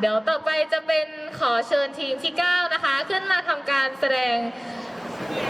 เดี๋ยวต่อไปจะเป็นขอเชิญทีมที่ 9 นะคะ ขึ้นมาทำการแสดง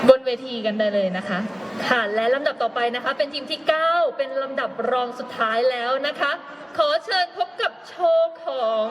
บนเวทีกันได้เลยนะคะ ค่ะและลำดับต่อไปนะคะ เป็นทีมที่ 9 เป็นลำดับรองสุดท้ายแล้วนะคะ ขอเชิญพบกับโชว์ของ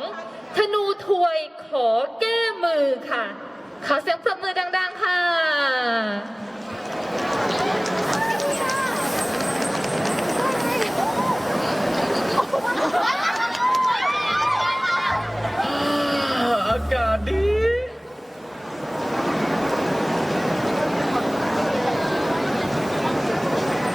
ธนูถวยขอแก้มือค่ะ ขอเสียงปรบมือดัง ๆ ค่ะ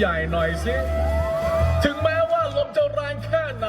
ใหญ่หน่อยสิ ถึงแม้ว่าลมจะแรงแค่ไหน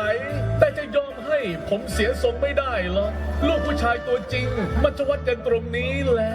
แต่จะยอมให้ผมเสียทรงไม่ได้หรอกลูกผู้ชายตัวจริง มันจะวัดกันตรงนี้แหละ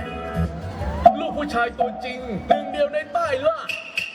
ลูกผู้ชายตัวจริงหนึ่งเดียวในใต้ล่ะ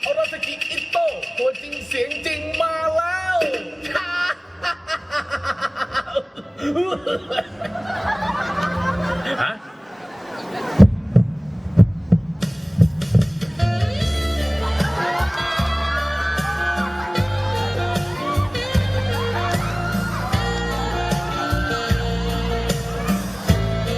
เอาราสกิอิโต้ตัวจริงเสียงจริงมาแล้ว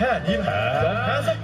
ค่นี้แหละแพ้สัก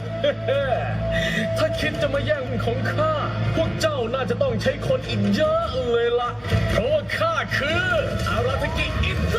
ถ้าคิดจะมาแย่งของข้า พวกเจ้าน่าจะต้องใช้คนอีกเยอะเลยล่ะ เพราะว่าข้าคือ อาราธกิอินโต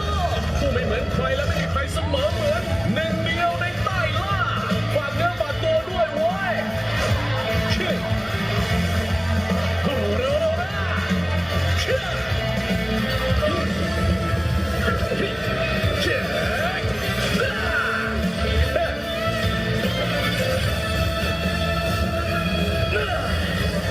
ผู้ไม่เหมือนใครและไม่มีใครเสมอ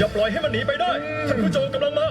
อย่าปล่อยให้มันหนีไปได้ท่านผู้โจรกำลังมา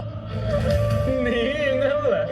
หนีงั้นเหรอ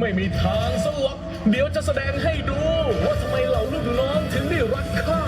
ไม่มีทางสลบเดี๋ยวจะแสดงให้ดู ว่าทำไมเหล่าลูกน้องถึงได้รักข้า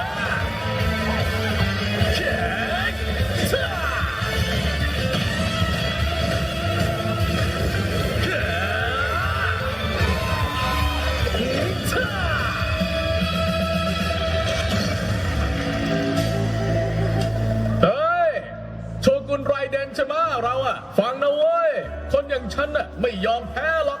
ไม่ยอมแพ้หรอก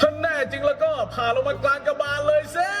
ถ้าแน่จริงแล้วก็ผ่าลงมากลางกระบาลเลยเซ่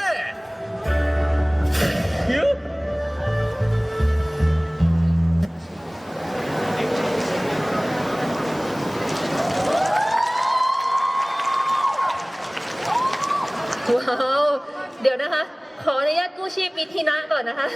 ยึว้าว เดี๋ยวนะคะ ขออนุญาตกู้ชีพมิทีนะก่อนนะคะ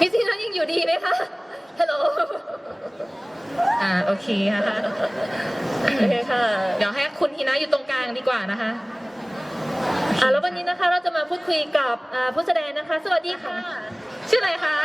มิทีนะยังอยู่ดีไหมคะ ฮัลโหล อ่าโอเคค่ะโอเคค่ะ เดี๋ยวให้คุณทีนะอยู่ตรงกลางดีกว่านะคะอ่าแล้ววันนี้นะคะเราจะมาพูดคุยกับอ่าผู้แสดงนะคะ สวัสดีค่ะ ชื่ออะไรคะ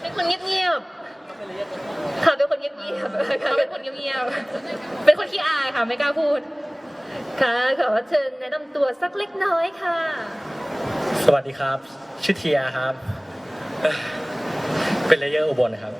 เป็นคนเงียบๆค่ะเป็นคนเงียบๆเขาเป็นคนเงียบๆเป็นคนขี้อายค่ะไม่กล้าพูด ค่ะขอเชิญแนะนำตัวสักเล็กน้อยค่ะ สวัสดีครับ ชื่อเทียครับเอ่อเป็นเลเยอร์อุบลครับ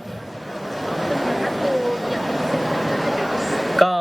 ก็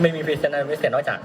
ไม่มีพรีเซนเตอร์ไม่เสียนอกจาก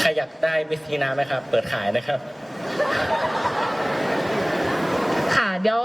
ใครอยากได้มิสทีนาไหมครับ เปิดขายนะครับ ค่ะ เดี๋ยว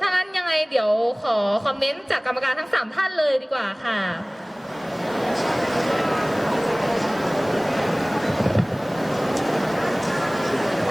ถ้างั้นยังไงเดี๋ยวขอคอมเมนต์จากกรรมการทั้ง 3 ท่านเลยดีกว่าค่ะ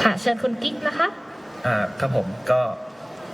ค่ะ เชิญคุณกิ๊กนะคะ อ่าครับผมก็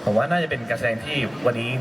ผมว่าน่าจะเป็นการแสดงที่วันนี้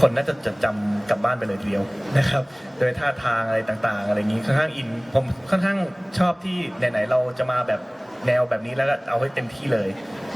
คนน่าจะจดจำกลับบ้านไปเลยทีเดียวนะครับ โดยท่าทางอะไรต่างๆ อะไรอย่างนี้ค่อนข้างอิน ผมค่อนข้างชอบที่ไหนๆเราจะมาแบบแนวแบบนี้แล้วก็เอาให้เต็มที่เลย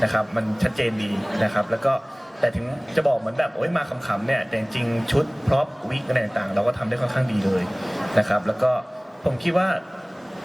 นะครับ มันชัดเจนดีนะครับ แล้วก็แต่ถึงจะบอกเหมือนแบบโอ้ยมาขำๆเนี่ย แต่จริงชุดพร็อพวิกอะไรต่างๆ เราก็ทำได้ค่อนข้างดีเลยนะครับ แล้วก็ผมคิดว่า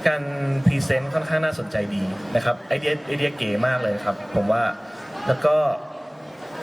การพรีเซนต์ค่อนข้างน่าสนใจดีนะครับไอเดียไอเดียเก๋มากเลยครับ ผมว่าแล้วก็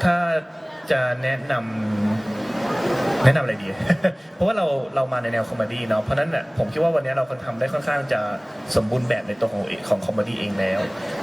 ถ้าจะแนะนำแนะนำอะไรดี เพราะว่าเราเรามาในแนวคอมเมดี้เนาะเพราะฉะนั้นเนี่ยผมคิดว่าวันนี้เราคนทำได้ค่อนข้างจะสมบูรณ์แบบในตัวของของคอมเมดี้เองแล้ว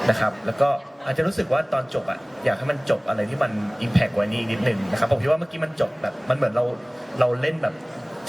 นะครับแล้วก็อาจจะรู้สึกว่าตอนจบอะอยากให้มันจบอะไรที่มันอิมแพกไว้นี่นิดนึงนะครับผมคิดว่าเมื่อกี้มันจบแบบมันเหมือนเราเราเล่นแบบ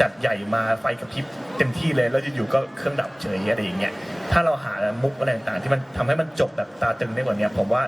จัดใหญ่มาไฟกระพริบเต็มที่เลยแล้วอยู่ๆก็เครื่องดับเฉยอะไรอย่างเงี้ยถ้าเราหามุกอะไรต่างๆที่มันทำให้มันจบแบบตาตึงได้กว่านี้ผมว่า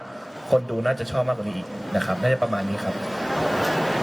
คนดูน่าจะชอบมากกว่านี้อีกนะครับน่าจะประมาณนี้ครับ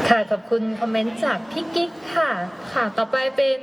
ค่ะขอบคุณคอมเมนต์จากพี่กิ๊กค่ะ ค่ะ ต่อไปเป็น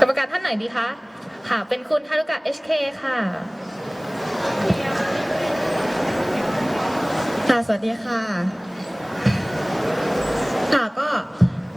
กรรมการท่านไหนดีคะค่ะ เป็นคุณฮารุกะ HK ค่ะค่ะสวัสดีค่ะ ค่ะก็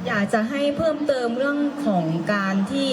อยากจะให้เพิ่มเติมเรื่องของการที่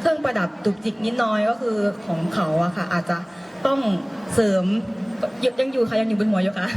เครื่องประดับตุกจิกนิดน้อยก็คือของเขาอะค่ะ อาจจะต้องเสริม ยังยังอยู่ค่ะยังอยู่บนหัวอยู่ค่ะ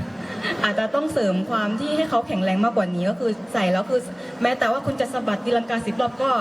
อาจจะต้องเสริมความที่ให้เขาแข็งแรงมากกว่านี้ก็คือใส่แล้วคือ แม้แต่ว่าคุณจะสะบัดตีลังกาสิบรอบก็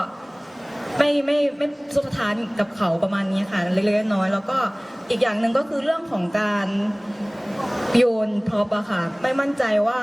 ไม่ไม่ไม่สุขทานกับเขาประมาณนี้ค่ะเล็กๆน้อยๆแล้วก็อีกอย่างหนึ่งก็คือเรื่องของการโยนพร็อพอะค่ะไม่มั่นใจว่า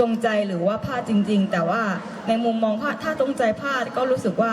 จงใจหรือว่าพลาดจริง ๆ แต่ว่าในมุมมองว่าถ้าจงใจพลาดก็รู้สึกว่า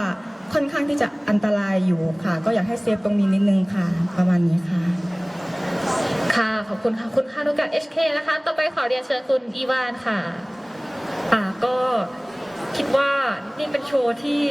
ค่อนข้างที่จะอันตรายอยู่ค่ะ ก็อยากให้เซฟตรงนี้นิดนึงค่ะ ประมาณนี้ค่ะ คุณค่ะ คุณฮารุกะ HK นะคะ ต่อไปขอเรียนเชิญคุณอีวานค่ะอ่าก็คิดว่านี่เป็นโชว์ที่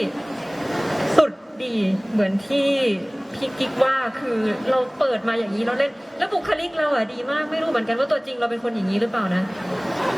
สุดดีเหมือนที่พี่กิ๊กว่าคือเราเปิดมาอย่างนี้เราเล่น แล้วบุคลิกเราอะดีมากไม่รู้เหมือนกันว่าตัวจริงเราเป็นคนอย่างนี้หรือเปล่านะ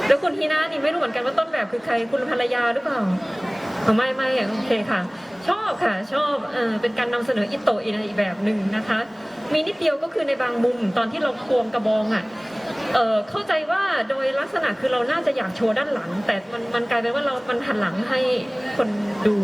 แล้วคุณฮีน่านี่ไม่รู้เหมือนกันว่าต้นแบบคือใครคุณภรรยาหรือเปล่าอ๋อไม่ไม่โอเคค่ะ ชอบค่ะ ชอบเออเป็นการนำเสนออิโตะอีกแบบหนึ่งนะคะ มีนิดเดียวก็คือในบางมุมตอนที่เราควงกระบองอะเออเข้าใจว่าโดยลักษณะคือเราน่าจะอยากโชว์ด้านหลัง แต่มันมันกลายเป็นว่าเรามันหันหลังให้คนดู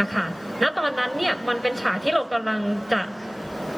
นะคะณตอนนั้นเนี่ยมันเป็นฉากที่เรากำลังจะ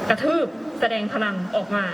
กระทืบแสดงพลังออกมา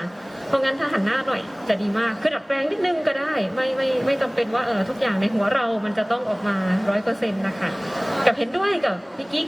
เพราะงั้นถ้าหันหน้าหน่อยจะดีมาก คือดัดแปลงนิดนึงก็ได้ ไม่ไม่ไม่จำเป็นว่าเออทุกอย่างในหัวเรามันจะต้องออกมาร้อยเปอร์เซ็นต์นะคะ กับเห็นด้วยกับพี่กิ๊ก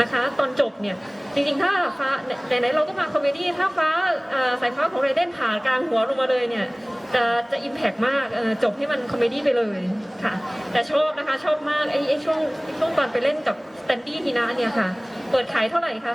นะคะ ตอนจบเนี่ยจริงๆ ถ้าฟ้าไหนๆเราก็มาคอมเมดี้ถ้าฟ้าเอ่อสายฟ้าของเรเดนผ่ากลางหัวลงมาเลยเนี่ยจะจะอิมแพกมากเอ่อจบให้มันคอมเมดี้ไปเลยค่ะ แต่ชอบนะคะชอบมากไอ้ไอ้ช่วงช่วงตอนไปเล่นกับสแตนดี้ทีนะเนี่ยค่ะ เปิดขายเท่าไหร่คะ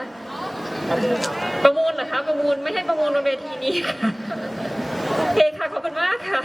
ประมูลเหรอคะประมูลไม่ให้ประมูลบนเวทีนี้ค่ะโอเคค่ะ ขอบคุณมากค่ะ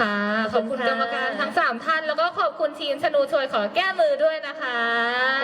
ค่ะขอบคุณกรรมการทั้งสามท่านแล้วก็ขอบคุณทีมชนูชวยขอแก้มือด้วยนะคะ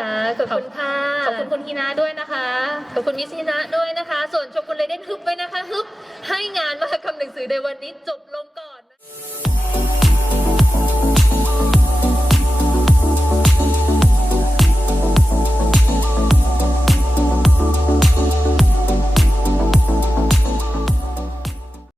ค่ะขอบคุณค่ะขอบคุณคุณฮีนาด้วยนะคะขอบคุณมิสซินะด้วยนะคะ ส่วนชมคุณเลเดนฮึบไว้นะคะฮึบให้งานมหกรรมหนังสือในวันนี้จบลง